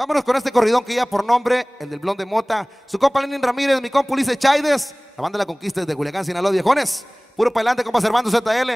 Vámonos con este corridón que ya por nombre, el del Blond de Mota. Su compa Lenin Ramírez, mi compa Ulises Chaides. La banda la conquista desde Culiacán, Sinaloa, viejones. Puro para adelante, compa Servando ZL.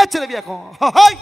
Échale, viejo. ¡Ay!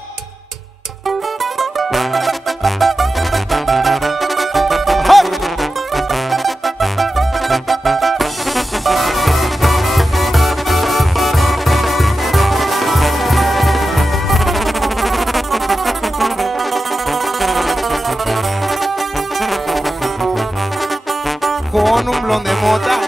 Un blond de mota.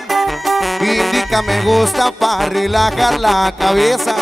Indica me gusta para relajar la cabeza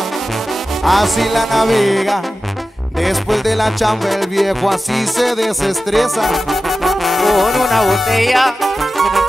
Así la navega. Después de la chamba el viejo así se desestresa. Con una botella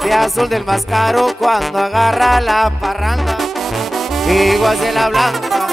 de azul del más caro cuando agarra la parranda. Igual de la blanca,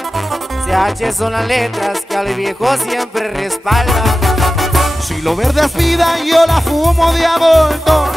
CH son las letras que al viejo siempre respalda. Si lo verde es vida yo la fumo de aborto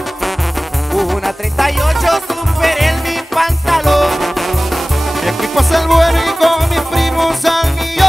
Una 38 super en mi pantalón. Mi equipo es el bueno y con mis primos al millón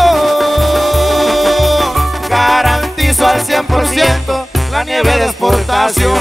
Garantizo al 100% la nieve de exportación.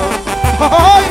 ¡Ay!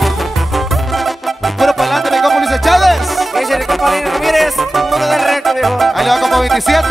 Pero para adelante mi compa Ulises Chávez Ese de compañero Ramírez, uno del reto, viejo. Ahí le va compa 27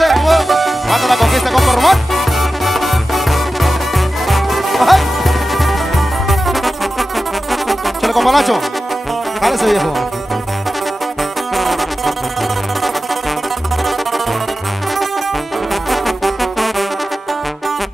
Manda la conquista compa Román ¡Ay! Chale compa Nacho Jálese viejo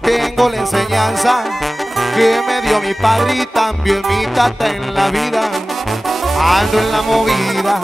Tengo la enseñanza que me dio mi padre y también mi tata en la vida. Ando en la movida,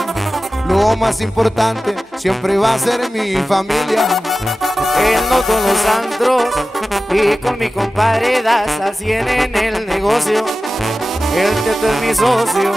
lo más importante siempre va a ser mi familia. Ando con los antros y con mi compadre das al 100 en el negocio. El teto es mi socio.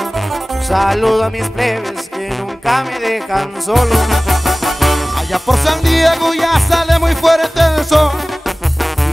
Saludo a mis plebes que nunca me dejan solo. Allá por San Diego ya sale muy fuerte el sol.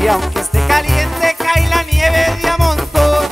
Y aunque esté caliente, cae la nieve de a montón.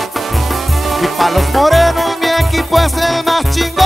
Y para los morenos mi equipo es el más chingón.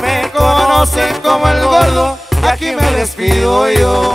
Me conocen como el gordo y aquí me despido yo.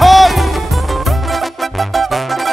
¡Ay!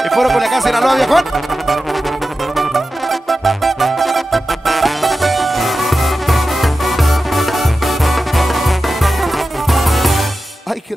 Y fueron con la casa Sinaloa, viejón.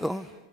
miedo.